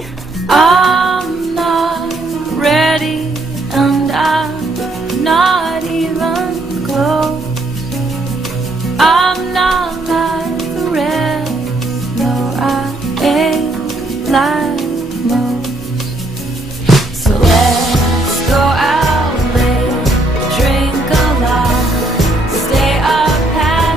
Oh!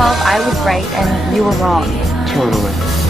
I was right and you were wrong. Totally.